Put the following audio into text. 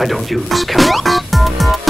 I don't use chemicals.